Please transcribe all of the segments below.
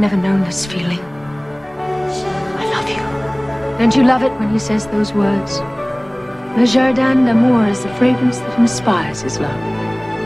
never known this feeling. I love you. Don't you love it when he says those words? Le jardin d'amour is the fragrance that inspires his love.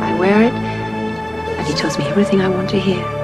I wear it, and he tells me everything I want to hear.